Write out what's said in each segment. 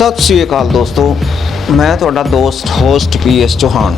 ਸਤਿ ਸ੍ਰੀ ਅਕਾਲ ਦੋਸਤੋ, ਮੈਂ ਤੁਹਾਡਾ ਦੋਸਤ ਹੋਸਟ ਪੀਐਸ ਚੌਹਾਨ।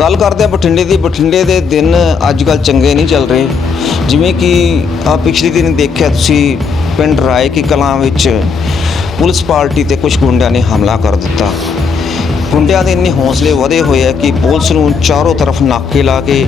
ਗੱਲ ਕਰਦੇ ਆ ਬਠਿੰਡੇ ਦੀ। ਬਠਿੰਡੇ ਦੇ ਦਿਨ ਅੱਜ ਕੱਲ ਚੰਗੇ ਨਹੀਂ ਚੱਲ ਰਹੇ। ਜਿਵੇਂ ਕਿ ਆ ਪਿਛਲੇ ਦਿਨ ਦੇਖਿਆ ਤੁਸੀਂ, ਪਿੰਡ ਰਾਏ ਕੀ ਕਲਾਂ ਵਿੱਚ ਪੁਲਿਸ ਪਾਰਟੀ ਤੇ ਕੁਝ ਗੁੰਡਿਆਂ ਨੇ ਹਮਲਾ ਕਰ ਦਿੱਤਾ। ਗੁੰਡਿਆਂ ਦੇ ਇੰਨੇ ਹੌਸਲੇ ਵਧੇ ਹੋਏ ਆ ਕਿ ਪੁਲਿਸ ਨੂੰ ਚਾਰੋਂ ਤਰਫ ਨਾਕੇ ਲਾ ਕੇ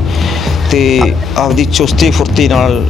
ਤੇ ਆਪਦੀ ਚੁਸਤੀ ਫੁਰਤੀ ਨਾਲ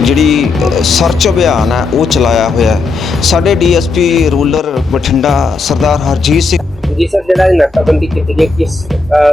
ਜਿਹੜੀ ਸਰਚ ਅਭਿਆਨ ਹੈ ਉਹ ਚਲਾਇਆ ਹੋਇਆ ਹੈ। ਸਾਡੇ DSP rural Bathinda Sardar Harjeet Singh ji sir ਜਿਹੜਾ ਇਹ ਨਾਕਾਬੰਦੀ ਕੀਤੀ ਗਈ ਕਿਸ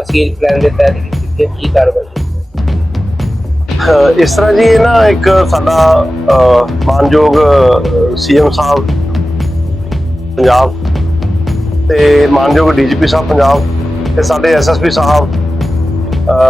ਸੀਲ ਪਲਾਨ ਦੇ ਤਹਿਤ ਕੀਤੀ ਗਈ? ਕੀ ਕਾਰਵਾਈ ਇਸ ਤਰ੍ਹਾਂ ਜੀ ਇਹ ਨਾ ਇੱਕ ਸਾਡਾ ਮਾਨਯੋਗ ਸੀਐਮ ਸਾਹਿਬ ਪੰਜਾਬ ਤੇ ਮਾਨਯੋਗ ਡੀਜੀਪੀ ਸਾਹਿਬ ਪੰਜਾਬ ਤੇ ਸਾਡੇ ਐਸਐਸਪੀ ਸਾਹਿਬ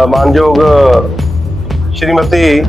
ਮਾਨਯੋਗ ਸ਼੍ਰੀਮਤੀ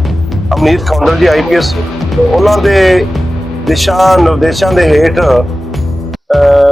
ਅਮਨੀਤ ਕੌਂਡਲ ਜੀ ਆਈਪੀਐਸ ਉਹਨਾਂ ਦੇ ਦਿਸ਼ਾ ਨਿਰਦੇਸ਼ਾਂ ਦੇ ਹੇਠ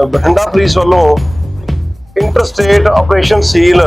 ਬਠਿੰਡਾ ਪੁਲਿਸ ਵੱਲੋਂ ਇੰਟਰ ਸਟੇਟ ਆਪਰੇਸ਼ਨ ਸੀਲ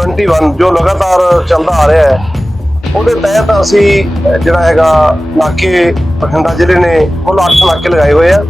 21 ਜੋ ਲਗਾਤਾਰ ਚੱਲਦਾ ਆ ਰਿਹਾ ਹੈ, ਉਹਦੇ ਤਹਿਤ ਅਸੀਂ ਜਿਹੜਾ ਹੈਗਾ ਨਾਕੇ ਬਠਿੰਡਾ ਜ਼ਿਲ੍ਹੇ ਨੇ ਕੁੱਲ 8 ਨਾਕੇ ਲਗਾਏ ਹੋਏ ਆ,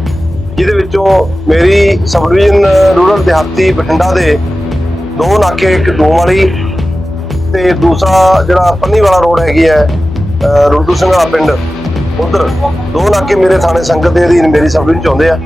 ਜਿਹਦੇ ਵਿੱਚੋਂ ਮੇਰੀ ਸਬ ਡਿਵੀਜ਼ਨ ਰੂਰਲ ਦਿਹਾਤੀ ਬਠਿੰਡਾ ਦੇ ਦੋ ਨਾਕੇ, ਇੱਕ ਦੋ ਵਾਲੀ ਤੇ ਦੂਸਰਾ ਜਿਹੜਾ ਪੰਨੀ ਵਾਲਾ ਰੋਡ ਹੈਗੀ ਹੈ ਅਹ, ਰੁਲਦੂ ਸਿੰਘਾ ਪਿੰਡ ਉਧਰ। ਦੋ ਨਾਕੇ ਮੇਰੇ ਥਾਣੇ ਸੰਗਤ ਦੇ ਅਧੀਨ ਮੇਰੀ ਸਬ ਡਿਵੀਜ਼ਨ ਚ ਆਉਂਦੇ ਆ।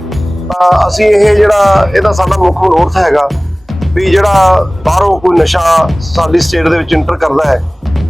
ਤਾਂ ਅਸੀਂ ਇਹ ਜਿਹੜਾ ਇਹਦਾ ਸਾਡਾ ਮੁੱਖ ਮਨੋਰਥ ਹੈਗਾ ਵੀ ਜਿਹੜਾ ਬਾਹਰੋਂ ਕੋਈ ਨਸ਼ਾ ਸਾਡੀ ਸਟੇਟ ਦੇ ਵਿੱਚ ਇੰਟਰ ਕਰਦਾ ਹੈ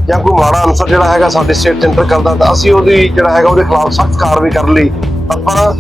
ਜਾਂ ਕੋਈ ਮਾੜਾ ਅਨਸਰ ਜਿਹੜਾ ਹੈਗਾ ਸਾਡੀ ਸਟੇਟ 'ਚ ਇੰਟਰ ਕਰਦਾ ਤਾਂ ਅਸੀਂ ਉਹਦੀ ਜਿਹੜਾ ਹੈਗਾ ਉਹਦੇ ਖਿਲਾਫ ਸਖਤ ਕਾਰਵਾਈ ਕਰਨ ਲਈ ਤਤਪਰ ਹਾਂ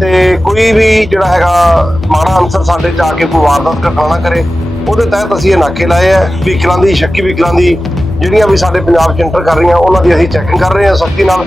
ਤੇ ਕੋਈ ਵੀ ਜਿਹੜਾ ਹੈਗਾ ਮਾੜਾ ਅਨਸਰ ਸਾਡੇ 'ਚ ਆ ਕੇ ਕੋਈ ਵਾਰਦਾਤ ਘਟਨਾ ਨਾ ਕਰੇ ਉਹਦੇ ਤਹਿਤ ਅਸੀਂ ਇਹ ਨਾਕੇ ਲਾਏ ਆ। ਵਹੀਕਲਾਂ ਦੀ ਸ਼ੱਕੀ ਵਹੀਕਲਾਂ ਦੀ ਜਿਹੜੀਆਂ ਵੀ ਸਾਡੇ ਪੰਜਾਬ 'ਚ ਇੰਟਰ ਕਰ ਰਹੀਆਂ ਉਹਨਾਂ ਦੀ ਅਸੀਂ ਚੈਕਿੰਗ ਕਰ ਰਹੇ ਹਾਂ ਸਖਤੀ ਨਾਲ।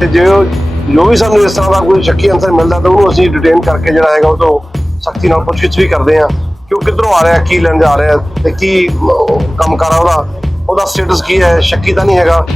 ਤੇ ਜੇ ਜੋ ਵੀ ਸਾਨੂੰ ਇਸ ਤਰ੍ਹਾਂ ਦਾ ਕੋਈ ਸ਼ੱਕੀ ਅਨਸਰ ਮਿਲਦਾ ਤਾਂ ਉਹਨੂੰ ਅਸੀਂ ਡਿਟੇਨ ਕਰਕੇ ਜਿਹੜਾ ਹੈਗਾ ਉਹ ਤੋਂ ਸਖਤੀ ਨਾਲ ਪੁੱਛਗਿੱਛ ਵੀ ਕਰਦੇ ਹਾਂ। ਕਿ ਉਹ ਕਿੱਧਰੋਂ ਆ ਰਿਹਾ ਕੀ ਲੈਣ ਜਾ ਰਿਹਾ ਤੇ ਕੀ ਕੰਮ ਕਰ ਉਹਦਾ। ਉਹਦਾ ਸਟੇਟਸ ਕੀ ਹੈ ਸ਼ੱਕੀ ਤਾਂ ਨਹੀਂ ਹੈਗਾ।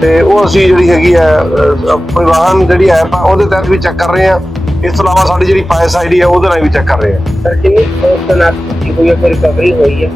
ਤੇ ਉਹ ਅਸੀਂ ਜਿਹੜੀ ਹੈਗੀ ਹੈ ਅਹ, ਪਰਿਵਾਹਨ ਜਿਹੜੀ ਐਪ ਆ ਉਹਦੇ ਤਹਿਤ ਵੀ ਚੈੱਕ ਕਰ ਰਹੇ ਹਾਂ। ਇਸ ਤੋਂ ਇਲਾਵਾ ਸਾਡੀ ਜਿਹੜੀ ਪਾਇਸ ਆਈਡੀ ਹੈ ਉਹਦੇ ਨਾਲ ਵੀ ਚੈੱਕ ਕਰ ਰਹੇ ਹਾਂ। ਸਰ ਕਿੰਨੀ ਪੋਸਟ ਨਾਕਾਬੰਦੀ ਹੋਈ ਹੈ ਕੋਈ ਰਿਕਵਰੀ ਹੋਈ ਹੈ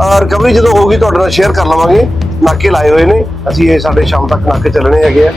ਰਿਕਵਰੀ ਜਦੋਂ ਹੋਊਗੀ ਤੁਹਾਡੇ ਨਾਲ ਸ਼ੇਅਰ ਕਰ ਲਵਾਂਗੇ। ਨਾਕੇ ਲਾਏ ਹੋਏ ਨੇ। ਅਸੀਂ ਇਹ ਸਾਡੇ ਸ਼ਾਮ ਤੱਕ ਨਾਕੇ ਚੱਲਣੇ ਹੈਗੇ ਆ।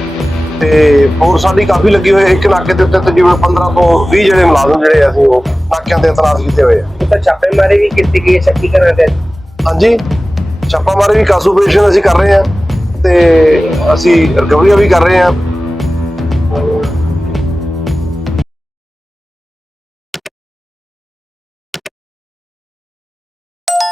ਤੇ ਹੋਰ ਸਾਡੀ ਕਾਫੀ ਲੱਗੀ ਹੋਈ ਇੱਕ ਨਾਕੇ ਦੇ ਉੱਤੇ ਤਕਰੀਬਨ 15 ਤੋਂ 20 ਜਿਹੜੇ ਮੁਲਾਜ਼ਮ ਜਿਹੜੇ ਆ, ਅਸੀਂ ਉਹ ਨਾਕਿਆਂ ਤੇ ਇਤਰਾਜ਼ ਕੀਤੇ ਹੋਏ ਆ। ਤਾਂ ਛਾਪੇਮਾਰੀ ਵੀ ਕੀਤੀ ਗਈ ਹੈ ਸ਼ੱਕੀ ਕਰਾਂ ਤੇ ਹਾਂਜੀ। ਛਾਪਾਮਾਰੀ ਵੀ ਕਾਸੂ ਆਪਰੇਸ਼ਨ ਅਸੀਂ ਕਰ ਰਹੇ ਹਾਂ ਤੇ ਅਸੀਂ ਰਿਕਵਰੀਆਂ ਵੀ ਕਰ ਰਹੇ ਹਾਂ